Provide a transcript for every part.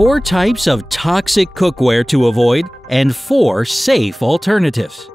4 types of toxic cookware to avoid, and 4 safe alternatives.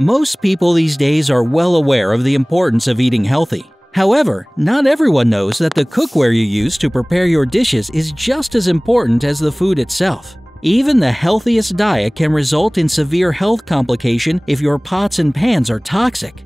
Most people these days are well aware of the importance of eating healthy. However, not everyone knows that the cookware you use to prepare your dishes is just as important as the food itself. Even the healthiest diet can result in severe health complication if your pots and pans are toxic.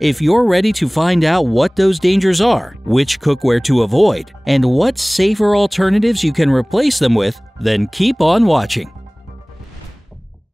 If you're ready to find out what those dangers are, which cookware to avoid, and what safer alternatives you can replace them with, then keep on watching.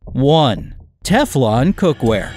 1. Teflon Cookware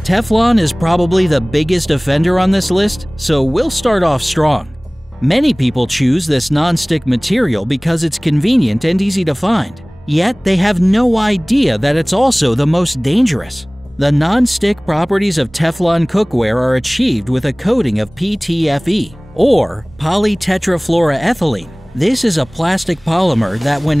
Teflon is probably the biggest offender on this list, so we'll start off strong. Many people choose this non-stick material because it's convenient and easy to find. Yet they have no idea that it's also the most dangerous. The non-stick properties of Teflon cookware are achieved with a coating of PTFE, or polytetrafluoroethylene. This is a plastic polymer that when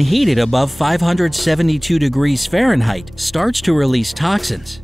heated above 572 degrees Fahrenheit starts to release toxins.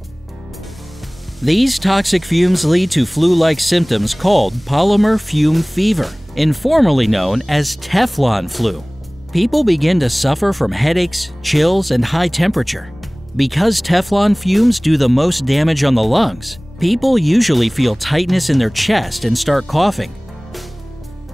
These toxic fumes lead to flu-like symptoms called polymer fume fever, informally known as Teflon flu. People begin to suffer from headaches, chills, and high temperature. Because Teflon fumes do the most damage on the lungs, people usually feel tightness in their chest and start coughing.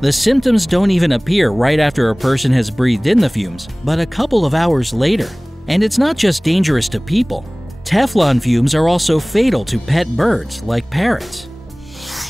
The symptoms don't even appear right after a person has breathed in the fumes, but a couple of hours later. And it's not just dangerous to people. Teflon fumes are also fatal to pet birds like parrots.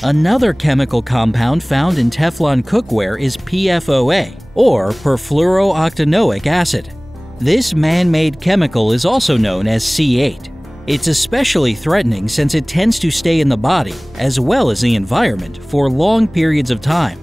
Another chemical compound found in Teflon cookware is PFOA, or perfluorooctanoic acid. This man-made chemical is also known as C8. It's especially threatening since it tends to stay in the body, as well as the environment, for long periods of time.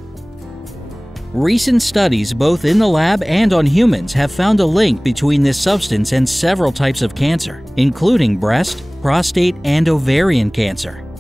Recent studies both in the lab and on humans have found a link between this substance and several types of cancer, including breast, prostate, and ovarian cancer.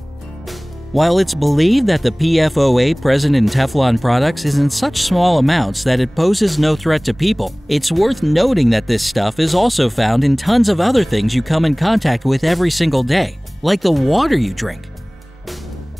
While it's believed that the PFOA present in Teflon products is in such small amounts that it poses no threat to people, it's worth noting that this stuff is also found in tons of other things you come in contact with every single day, like the water you drink.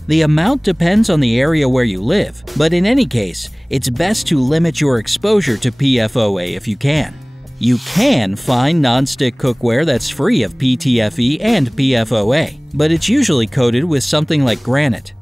The amount depends on the area where you live, but in any case, it's best to limit your exposure to PFOA if you can. You can find non-stick cookware that's free of PTFE and PFOA, but it's usually coated with something like granite.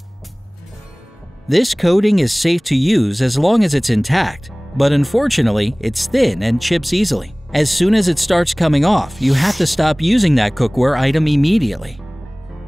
This coating is safe to use as long as it's intact, but unfortunately, it's thin and chips easily. As soon as it starts coming off, you have to stop using that cookware item immediately.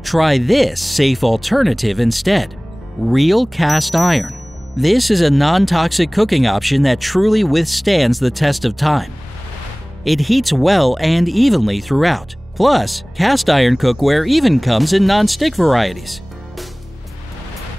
Try this safe alternative instead real cast iron. This is a non toxic cooking option that truly withstands the test of time. It heats well and evenly throughout. Plus, cast iron cookware even comes in non-stick varieties.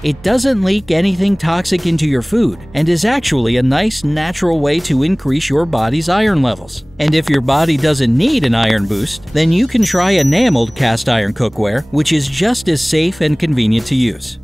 It doesn't leak anything toxic into your food and is actually a nice natural way to increase your body's iron levels. And if your body doesn't need an iron boost, then you can try enameled cast iron cookware, which is just as safe and convenient to use.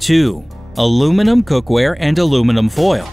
2. Aluminum cookware and aluminum foil.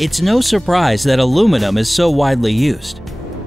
It's no surprise that aluminum is so widely used.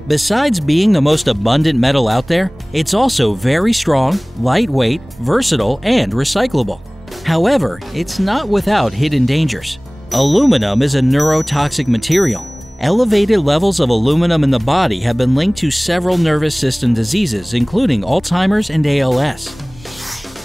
Besides being the most abundant metal out there, it's also very strong, lightweight, versatile, and recyclable. However, it's not without hidden dangers. Aluminum is a neurotoxic material. Elevated levels of aluminum in the body have been linked to several nervous system diseases, including Alzheimer's and ALS.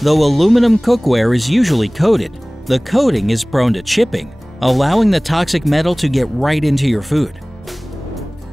Though aluminum cookware is usually coated, the coating is prone to chipping, allowing the toxic metal to get right into your food.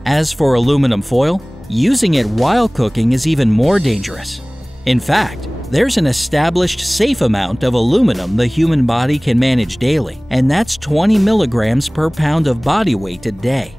As for aluminum foil, using it while cooking is even more dangerous. In fact, there's an established safe amount of aluminum the human body can manage daily, and that's 20 milligrams per pound of body weight a day.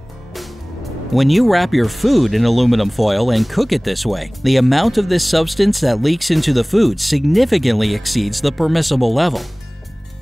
When you wrap your food in aluminum foil and cook it this way, the amount of this substance that leaks into the food significantly exceeds the permissible level.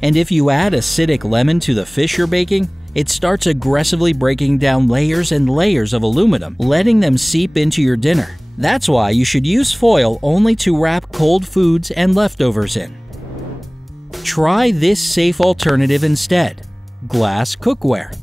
And if you add acidic lemon to the fish you're baking, it starts aggressively breaking down layers and layers of aluminum, letting them seep into your dinner. That's why you should use foil only to wrap cold foods and leftovers in. Try this safe alternative instead glass cookware.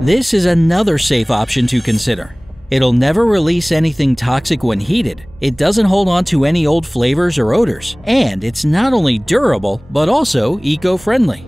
This is another safe option to consider. It'll never release anything toxic when heated, it doesn't hold on to any old flavors or odors, and it's not only durable, but also eco-friendly.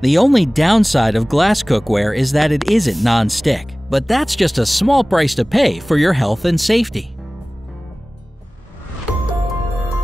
The only downside of glass cookware is that it isn't non-stick, but that's just a small price to pay for your health and safety.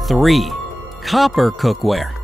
3. Copper cookware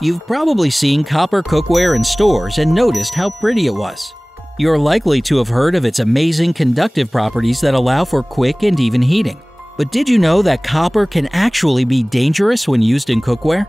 You've probably seen copper cookware in stores and noticed how pretty it was. You're likely to have heard of its amazing conductive properties that allow for quick and even heating. But did you know that copper can actually be dangerous when used in cookware?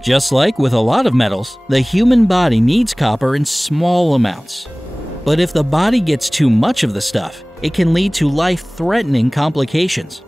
Just like with a lot of metals, the human body needs copper in small amounts. But if the body gets too much of the stuff, it can lead to life-threatening complications.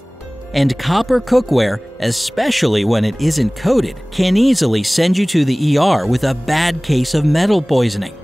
And copper cookware, especially when it isn't coated, can easily send you to the ER with a bad case of metal poisoning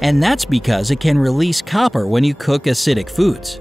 and that's because it can release copper when you cook acidic foods.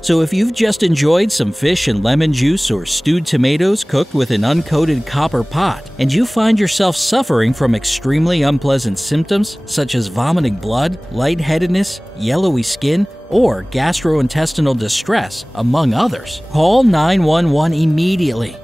So if you've just enjoyed some fish and lemon juice or stewed tomatoes cooked with an uncoated copper pot, and you find yourself suffering from extremely unpleasant symptoms such as vomiting blood, lightheadedness, yellowy skin, or gastrointestinal distress, among others, call 911 immediately.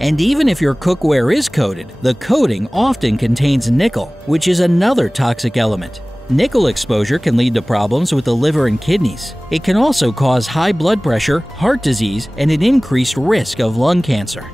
And even if your cookware is coated, the coating often contains nickel, which is another toxic element. Nickel exposure can lead to problems with the liver and kidneys. It can also cause high blood pressure, heart disease, and an increased risk of lung cancer.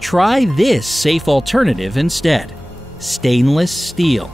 Try this safe alternative instead stainless steel.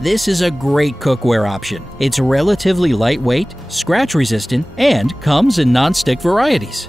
This is a great cookware option. It's relatively lightweight, scratch resistant, and comes in non-stick varieties.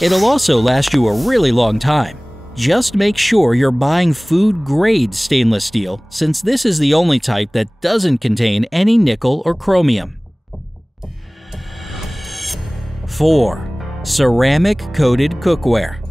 It'll also last you a really long time. Just make sure you're buying food-grade stainless steel since this is the only type that doesn't contain any nickel or chromium. 4. Ceramic Coated Cookware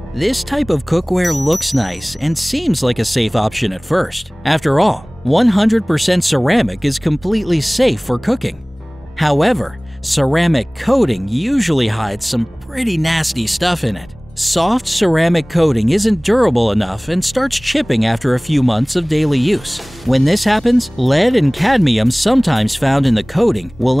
This type of cookware looks nice and seems like a safe option at first. After all, 100% ceramic is completely safe for cooking. However, ceramic coating usually hides some pretty nasty stuff in it. Soft ceramic coating isn't durable enough and starts chipping after a few months of daily use. When this happens, lead and cadmium sometimes found in the coating will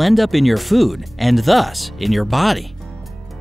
end up in your food and thus in your body.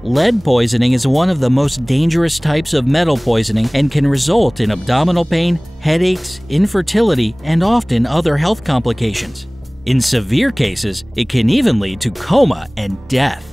Lead poisoning is one of the most dangerous types of metal poisoning and can result in abdominal pain, headaches, infertility, and often other health complications. In severe cases, it can even lead to coma and death.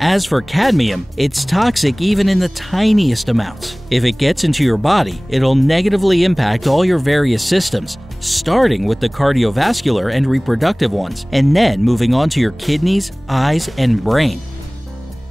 As for cadmium, it's toxic even in the tiniest amounts. If it gets into your body, it'll negatively impact all your various systems, starting with the cardiovascular and reproductive ones, and then moving on to your kidneys, eyes, and brain.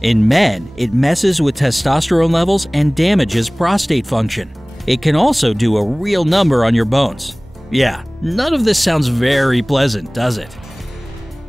In men, it messes with testosterone levels and damages prostate function. It can also do a real number on your bones. Yeah, none of this sounds very pleasant, does it?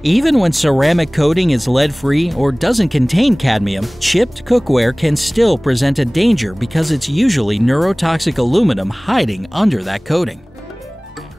Even when ceramic coating is lead-free or doesn't contain cadmium, chipped cookware can still present a danger because it's usually neurotoxic aluminum hiding under that coating.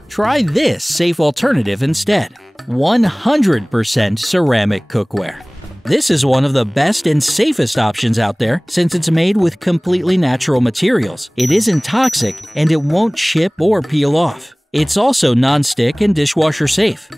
Try this safe alternative instead 100% ceramic cookware. This is one of the best and safest options out there since it's made with completely natural materials. It isn't toxic and it won't chip or peel off. It's also non-stick and dishwasher safe.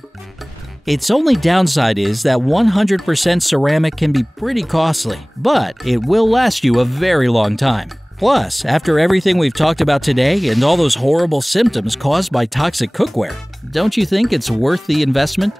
Its only downside is that 100% ceramic can be pretty costly, but it will last you a very long time. Plus, after everything we've talked about today and all those horrible symptoms caused by toxic cookware, don't you think it's worth the investment?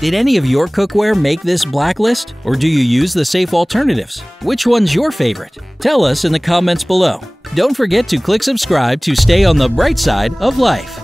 Did any of your cookware make this blacklist, or do you use the safe alternatives? Which one's your favorite? Tell us in the comments below. Don't forget to click subscribe to stay on the bright side of life.